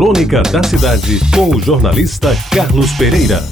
Crônica da Cidade, com o jornalista Carlos Pereira.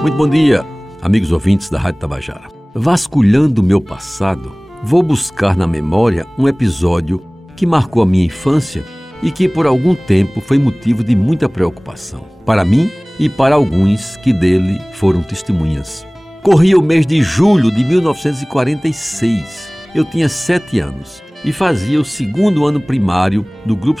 Muito bom dia, amigos ouvintes da Rádio Tabajara. Vasculhando meu passado, vou buscar na memória um episódio que marcou a minha infância e que por algum tempo foi motivo de muita preocupação, para mim e para alguns que dele foram testemunhas. Corria o mês de julho de 1946. Eu tinha sete anos e fazia o segundo ano primário do Grupo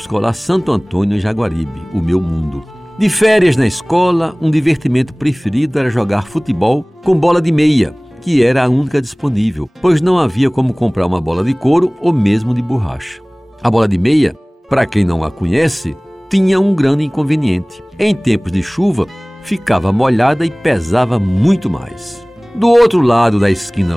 Escolar Santo Antônio em Jaguaribe, o meu mundo. De férias na escola, um divertimento preferido era jogar futebol com bola de meia, que era a única disponível, pois não havia como comprar uma bola de couro ou mesmo de borracha. A bola de meia, para quem não a conhece, tinha um grande inconveniente. Em tempos de chuva, ficava molhada e pesava muito mais. Do outro lado da esquina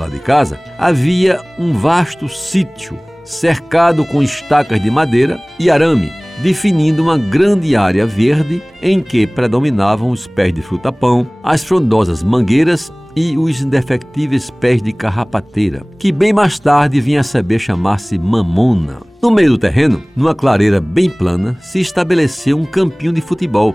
lá de casa havia um vasto sítio cercado com estacas de madeira e arame, definindo uma grande área verde em que predominavam os pés de fruta-pão, as frondosas mangueiras e os indefectíveis pés de carrapateira, que bem mais tarde vinha a saber chamar-se mamona. No meio do terreno, numa clareira bem plana, se estabeleceu um campinho de futebol,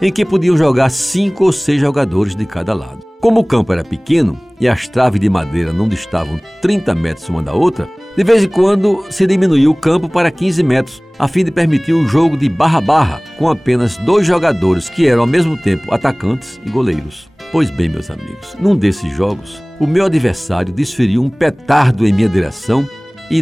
em que podiam jogar cinco ou seis jogadores de cada lado. Como o campo era pequeno e as traves de madeira não distavam 30 metros uma da outra, de vez em quando se diminuiu o campo para 15 metros, a fim de permitir o jogo de barra-barra, com apenas dois jogadores que eram ao mesmo tempo atacantes e goleiros. Pois bem, meus amigos, num desses jogos, o meu adversário desferiu um petardo em minha direção e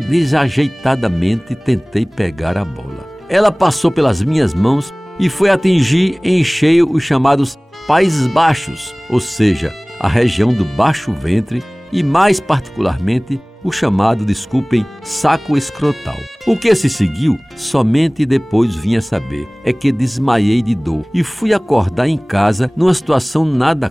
desajeitadamente tentei pegar a bola. Ela passou pelas minhas mãos e foi atingir em cheio os chamados Países Baixos, ou seja, a região do baixo ventre e mais particularmente o chamado, desculpem, saco escrotal. O que se seguiu, somente depois vinha saber, é que desmaiei de dor e fui acordar em casa numa situação nada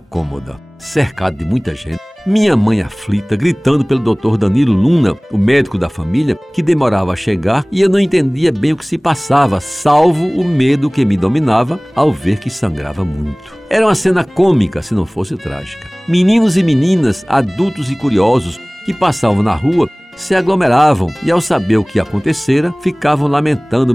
cômoda, cercado de muita gente. Minha mãe aflita, gritando pelo doutor Danilo Luna, o médico da família, que demorava a chegar e eu não entendia bem o que se passava, salvo o medo que me dominava ao ver que sangrava muito. Era uma cena cômica, se não fosse trágica. Meninos e meninas, adultos e curiosos, que passavam na rua se aglomeravam e, ao saber o que acontecera, ficavam lamentando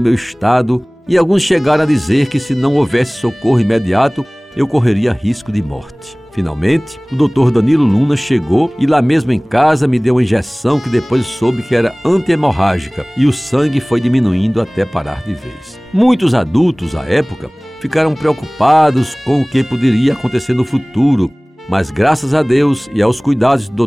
meu estado e alguns chegaram a dizer que se não houvesse socorro imediato, eu correria risco de morte. Finalmente, o doutor Danilo Luna chegou e lá mesmo em casa me deu uma injeção que depois soube que era antihemorrágica e o sangue foi diminuindo até parar de vez. Muitos adultos à época ficaram preocupados com o que poderia acontecer no futuro mas graças a Deus e aos cuidados do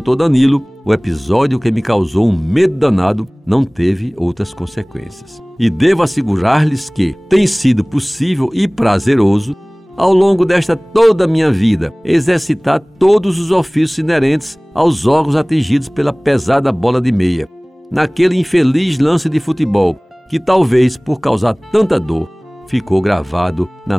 Dr. Danilo, o episódio que me causou um medo danado não teve outras consequências. E devo assegurar-lhes que tem sido possível e prazeroso, ao longo desta toda minha vida, exercitar todos os ofícios inerentes aos órgãos atingidos pela pesada bola de meia. Naquele infeliz lance de futebol, que talvez por causar tanta dor, ficou gravado na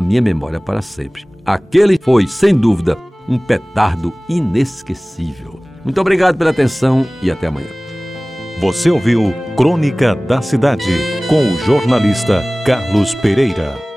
minha memória para sempre. Aquele foi, sem dúvida, um petardo inesquecível. Muito obrigado pela atenção e até amanhã. Você ouviu Crônica da Cidade com o jornalista Carlos Pereira.